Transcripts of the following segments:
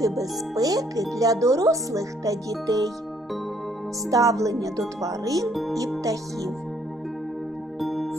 Уроки безпеки для дорослих та дітей. Ставлення до тварин і птахів.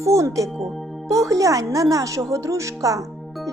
Фунтику, поглянь на нашого дружка.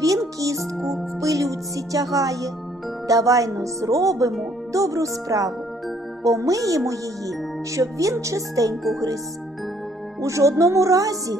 Він кістку в пилюці тягає. Давай но зробимо добру справу. Помиємо її, щоб він чистенько гриз. У жодному разі,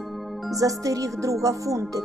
застеріг друга фунтик,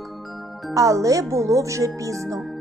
але було вже пізно.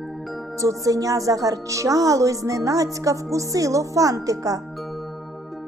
Цуценя загарчало й зненацька вкусило фантика.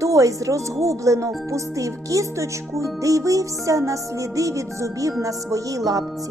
Той зрозгублено впустив кісточку й дивився на сліди від зубів на своїй лапці.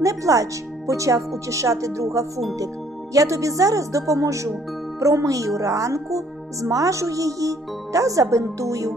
Не плач, почав утішати друга фунтик. Я тобі зараз допоможу. Промию ранку, змажу її та забинтую.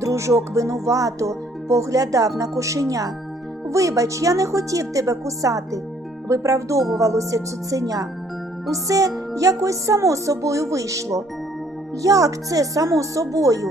Дружок винувато поглядав на кошеня. Вибач, я не хотів тебе кусати, виправдовувалося цуценя. Усе якось само собою вийшло. Як це само собою?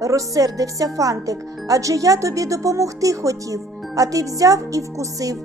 розсердився фантик, адже я тобі допомогти хотів, а ти взяв і вкусив.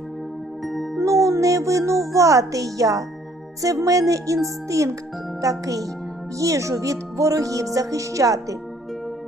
Ну, не винуватий я. Це в мене інстинкт такий їжу від ворогів захищати.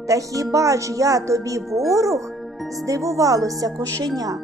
Та хіба ж я тобі ворог? здивувалося кошеня.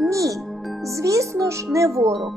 Ні, звісно ж, не ворог.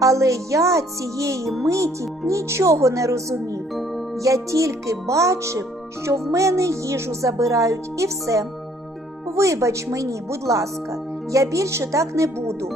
Але я цієї миті нічого не розумів. Я тільки бачив, що в мене їжу забирають, і все. Вибач мені, будь ласка, я більше так не буду.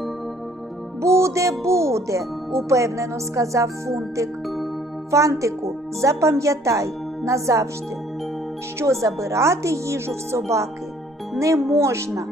Буде, буде, упевнено сказав фунтик. Фантику, запам'ятай назавжди, що забирати їжу в собаки не можна.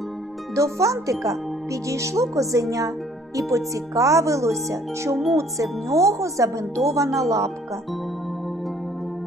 До фантика підійшло козеня і поцікавилося, чому це в нього забинтована лапка.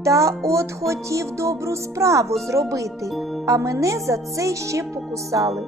Та от хотів добру справу зробити, а мене за це ще покусали,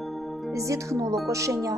зітхнуло кошеня.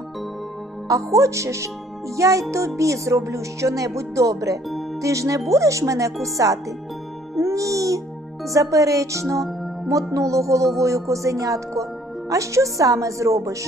А хочеш, я й тобі зроблю щонебудь добре. Ти ж не будеш мене кусати? Ні, заперечно, мотнуло головою козенятко. А що саме зробиш?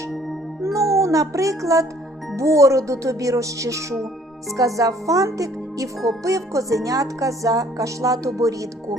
Ну, наприклад, бороду тобі розчешу, сказав фантик і вхопив козенятка за кашлату борідку.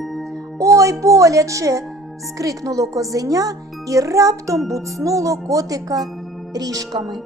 Ой, боляче. скрикнуло козеня і раптом буцнуло котика ріжками.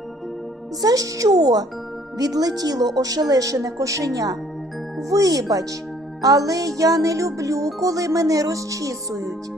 За що? відлетіло ошелешене кошеня. Вибач, але я не люблю, коли мене розчісують.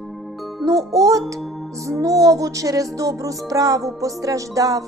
Ну, от знову через добру справу постраждав,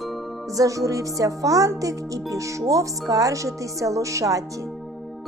зажурився фантик і пішов скаржитися лошаті.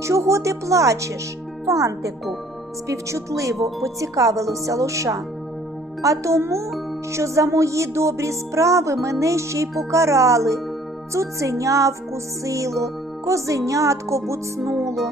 Чого ти плачеш, фантику? співчутливо поцікавилося лоша. А тому, що за мої добрі справи мене ще й покарали. Цуценя вкусило, козенятко буцнуло.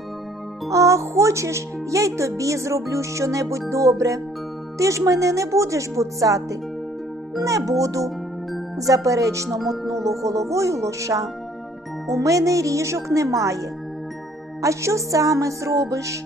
А хочеш, я й тобі зроблю щонебудь добре. Ти ж мене не будеш буцати? Не буду, заперечно мотнуло головою лоша. У мене ріжок немає. А що саме зробиш?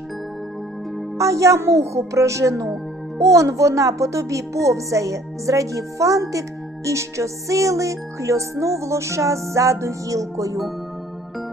А я муху прожену. Он вона по тобі повзає, зрадів фантик і щосили хльоснув лоша ззаду гілкою.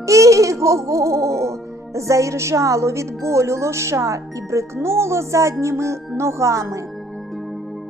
Іго-го! Заіржало від болю лоша і брикнуло задніми ногами.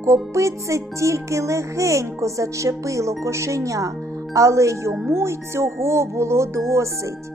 Копице тільки легенько зачепило кошеня, але йому й цього було досить.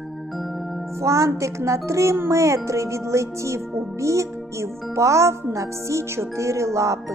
Фантик на три метри відлетів у бік і впав на всі чотири лапи.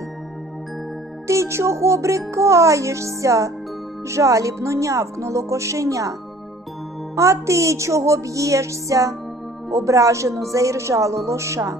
Ти чого брикаєшся? жалібно нявкнуло кошеня. А ти чого б'єшся? Ображено заіржало лоша.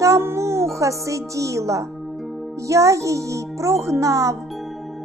Та муха сиділа. Я її прогнав.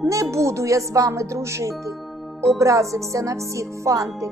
Не буду я з вами дружити, образився на всіх фантик.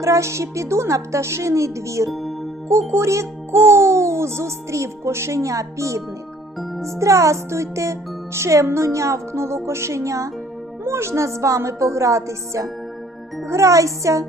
Краще піду на пташиний двір. Кукуріку. зустрів кошеня півник. Здрастуйте, чемно нявкнуло кошеня. Можна з вами погратися? Грайся,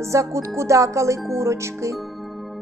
закуткудакали курочки.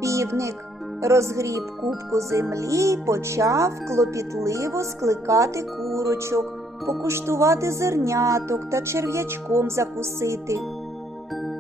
Півник розгріб кубку землі й почав клопітливо скликати курочок, покуштувати зерняток та черв'ячком закусити.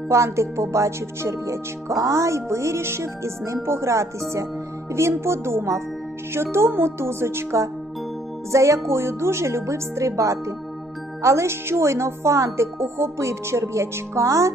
Фантик побачив черв'ячка і вирішив із ним погратися. Він подумав, що то мотузочка, за якою дуже любив стрибати. Але щойно фантик ухопив черв'ячка,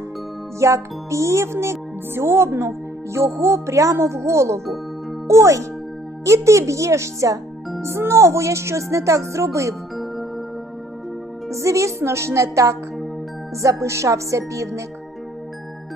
як півник дзьобнув його прямо в голову. Ой, і ти б'єшся. Знову я щось не так зробив. Звісно ж, не так, запишався півник.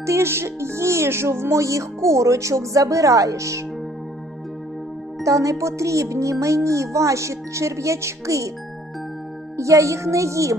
Ти ж їжу в моїх курочок забираєш. Та не потрібні мені ваші черв'ячки. Я їх не їм,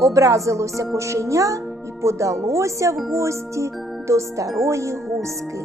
образилося кошеня подалося в гості до старої гуски.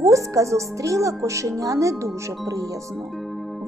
Гуска зустріла кошеня не дуже приязно.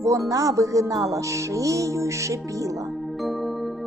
Вона вигинала шию й шипіла.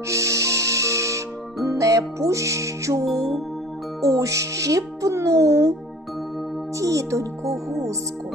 Шш, не пущу, ущипну. Тітонько гуско,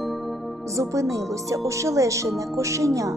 зупинилося ошелешене кошеня.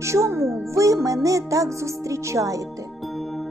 Чому ви мене так зустрічаєте?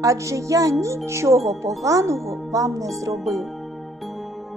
Адже я нічого поганого вам не зробив.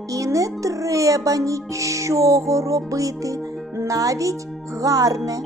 І не треба нічого робити, навіть гарне.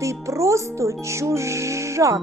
Ти просто чужак,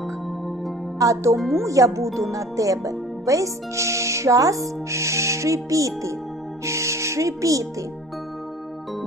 а тому я буду на тебе весь час шипіти, шипіти.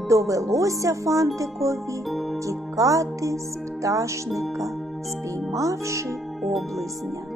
Довелося фантикові тікати з пташника, спіймавши облизня.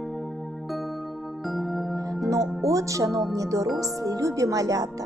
Ну от, шановні дорослі, любі малята,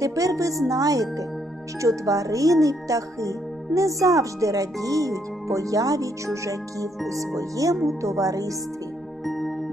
тепер ви знаєте, що тварини й птахи не завжди радіють появі чужаків у своєму товаристві.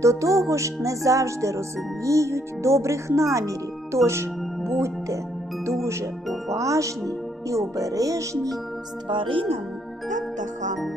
До того ж, не завжди розуміють добрих намірів, тож будьте дуже уважні і обережні з тваринами та птахами.